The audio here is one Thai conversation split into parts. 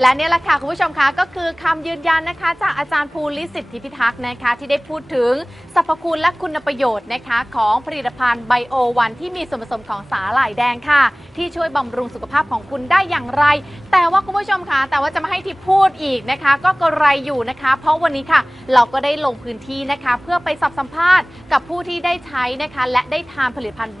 และนี่แหละค่ะคุณผู้ชมคะก็คือคำยืนยันนะคะ จากอาจารย์ภูริสิทธิพิทักษ์นะคะ ที่ได้พูดถึงสรรพคุณและคุณประโยชน์นะคะ ของผลิตภัณฑ์ไบโอวันที่มีส่วนผสมของสาหร่ายแดงค่ะ ที่ช่วยบำรุงสุขภาพของคุณได้อย่างไร แต่ว่าคุณผู้ชมคะแต่ว่าจะมาให้ทิพย์พูดอีกนะคะ ก็กระไรอยู่นะคะ เพราะวันนี้ค่ะ เราก็ได้ลงพื้นที่นะคะ เพื่อไปสอบสัมภาษณ์กับผู้ที่ได้ใช้นะคะ และได้ทานผลิตภัณฑ์ไ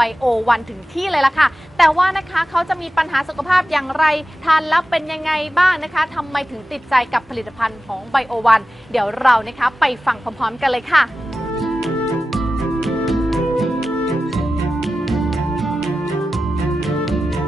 บโอวันถึงที่เลยล่ะค่ะ แต่ว่านะคะเขาจะมีปัญหาสุขภาพอย่างไรทานแล้วเป็นยังไงบ้างนะคะทำไมถึงติดใจกับผลิตภัณฑ์ของไบโอวันเดี๋ยวเรานะคะไปฟังพร้อมๆกันเลยค่ะ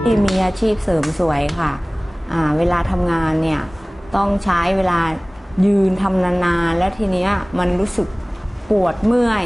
ที่มีอาชีพเสริมสวยค่ะอ่าเวลาทำงานเนี่ยต้องใช้เวลายืนทำนานๆ แล้วทีเนี้ยมันรู้สึกปวดเมื่อย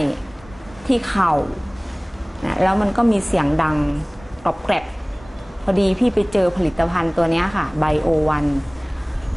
ที่เข่านะแล้วมันก็มีเสียงดังกรอบแกรบพอดีพี่ไปเจอผลิตภัณฑ์ตัวเนี้ยค่ะไบโอวัน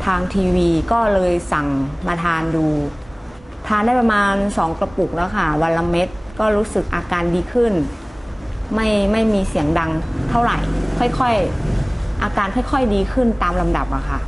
ทางทีวีก็เลยสั่งมาทานดู ทานได้ประมาณ 2 กระปุกแล้วค่ะ วันละเม็ดก็รู้สึกอาการดีขึ้น ไม่ไม่มีเสียงดังเท่าไหร่ ค่อยๆ อาการค่อยๆดีขึ้นตามลำดับอะค่ะ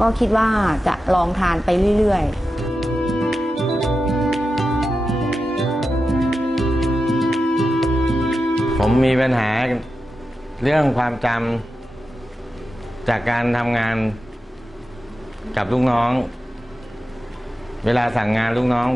ก็คิดว่าจะลองทานไปเรื่อยๆผมมีปัญหาเรื่องความจำจากการทำงาน กับลูกน้อง เวลาสั่งงานลูกน้อง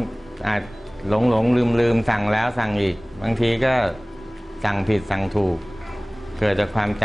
อาจหลงหลงลืมลืมสั่งแล้วสั่งอีก บางทีก็สั่งผิดสั่งถูก เกิดจากความจ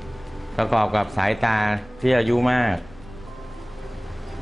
ำประกอบกับสายตาที่อายุมาก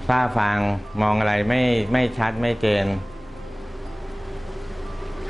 ฝ้าฟางมองอะไรไม่ไม่ชัดไม่เจน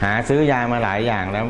หาซื้อยามาหลายอย่างแล้ว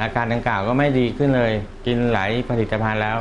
อาการดังกล่าวก็ไม่ดีขึ้นเลย กินหลายผลิตภัณฑ์แล้ว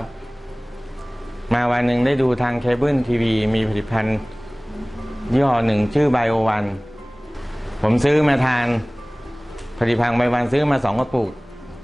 มาวันหนึ่งได้ดูทางเคเบิลทีวีมีผลิตภัณฑ์ยี่ห้อหนึ่งชื่อไบโอวัน ผมซื้อมาทานผลิตภัณฑ์ไบวันซื้อมาสองกระปุก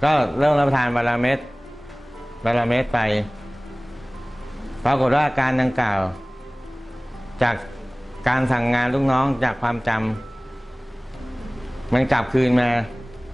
ก็เริ่มรับประทานวันละเม็ดวันละเม็ดไป ปรากฏว่าอาการดังกล่าว จากการสั่งงานลูกน้องจากความจำมันกลับคืนมา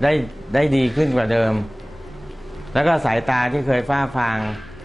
ได้ได้ดีขึ้นกว่าเดิม แล้วก็สายตาที่เคยฝ้าฟาง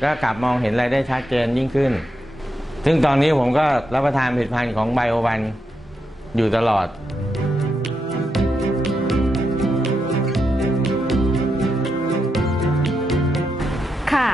ก็กลับมองเห็นอะไรได้ชัดเจนยิ่งขึ้น ซึ่งตอนนี้ผมก็รับประทานผลิตภัณฑ์ของไบโอวันอยู่ตลอด ค่ะ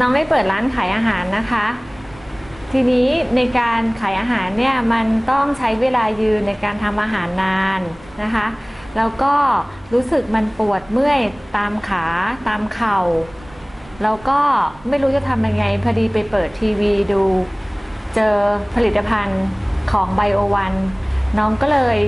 น้องได้เปิดร้านขายอาหารนะคะ ทีนี้ในการขายอาหารเนี่ยมันต้องใช้เวลายืนในการทำอาหารนานนะคะ แล้วก็รู้สึกมันปวดเมื่อยตามขาตามเข่า แล้วก็ไม่รู้จะทำยังไงพอดีไปเปิดทีวีดู เจอผลิตภัณฑ์ของไบโอวันน้องก็เลย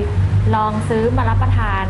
ลองซื้อมารับประทาน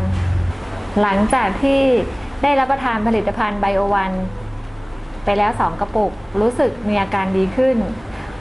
หลังจากที่ได้รับประทานผลิตภัณฑ์ไบโอวันไปแล้วสองกระปุกรู้สึกมีอาการดีขึ้น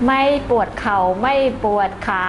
ไม่ปวดเข่าไม่ปวดขา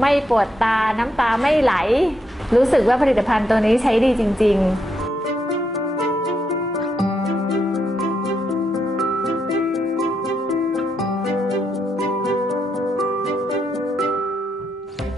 ไม่ปวดตาน้ำตาไม่ไหล รู้สึกว่าผลิตภัณฑ์ตัวนี้ใช้ดีจริง ๆ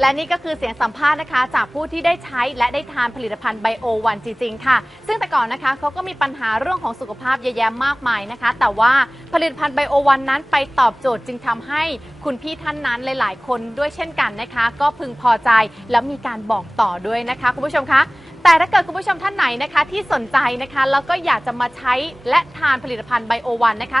และนี่ก็คือเสียงสัมภาษณ์นะคะ จากผู้ที่ได้ใช้และได้ทานผลิตภัณฑ์ไบโอวันจริงๆค่ะ ซึ่งแต่ก่อนนะคะเขาก็มีปัญหาเรื่องของสุขภาพเยอะแยะมากมายนะคะ แต่ว่าผลิตภัณฑ์ไบโอวันนั้นไปตอบโจทย์จึงทำให้คุณพี่ท่านนั้นหลาย ๆ คนด้วยเช่นกันนะคะ ก็พึงพอใจและมีการบอกต่อด้วยนะคะ คุณผู้ชมคะ แต่ถ้าเกิดคุณผู้ชมท่านไหนนะคะ ที่สนใจนะคะแล้วก็อยากจะมาใช้และทานผลิตภัณฑ์ไบโอวันนะคะ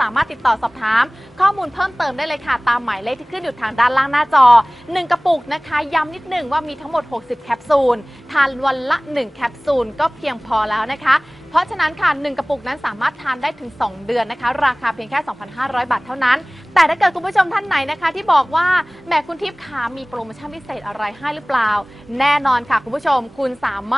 สามารถติดต่อสอบถาม ข้อมูลเพิ่มเติมได้เลยค่ะ ตามหมายเลขที่ขึ้นอยู่ทางด้านล่างหน้าจอ 1 กระปุกนะคะ ย้ำนิดหนึ่งว่ามีทั้งหมด 60 แคปซูล ทานวันละ 1 แคปซูลก็เพียงพอแล้วนะคะ เพราะฉะนั้นค่ะ1กระปุกนั้นสามารถทานได้ถึง 2 เดือนนะคะ ราคาเพียงแค่ 2,500 บาทเท่านั้น แต่ถ้าเกิดคุณผู้ชมท่านไหนนะคะ ที่บอกว่าแหมคุณทิพย์ขามีโปรโมชั่นพิเศษอะไรให้หรือเปล่า แน่นอนค่ะคุณผู้ชม คุณสาม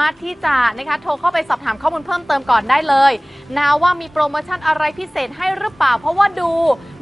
ารถที่จะนะคะโทรเข้าไปสอบถามข้อมูลเพิ่มเติมก่อนได้เลยนะว่ามีโปรโมชั่นอะไรพิเศษให้หรือเปล่า เพราะว่าดู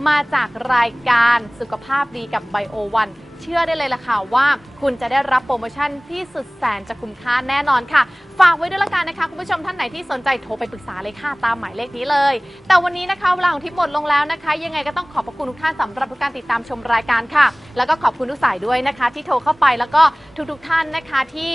มาจากรายการสุขภาพดีกับไบโอวัน เชื่อได้เลยล่ะค่ะว่า คุณจะได้รับโปรโมชั่นที่สุดแสนจะคุ้มค่าแน่นอนค่ะ ฝากไว้ด้วยละกันนะคะ คุณผู้ชมท่านไหนที่สนใจโทรไปปรึกษาเลยค่ะตามหมายเลขนี้เลย แต่วันนี้นะคะเวลาของทิปหมดลงแล้วนะคะ ยังไงก็ต้องขอบคุณทุกท่านสำหรับการติดตามชมรายการค่ะ แล้วก็ขอบคุณทุกสายด้วยนะคะ ที่โทรเข้าไปแล้วก็ทุกๆทท่านนะคะที่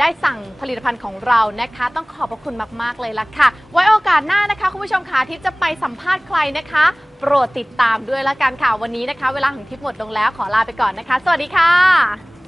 ได้สั่งผลิตภัณฑ์ของเรานะคะ ต้องขอบคุณมากๆเลยล่ะค่ะ ไว้โอกาสหน้านะคะคุณผู้ชมค่ะทิปจะไปสัมภาษณ์ใครนะคะ โปรดติดตามด้วยละกันค่ะวันนี้นะคะ เวลาของทิปหมดลงแล้วขอลาไปก่อนนะคะ สวัสดีค่ะ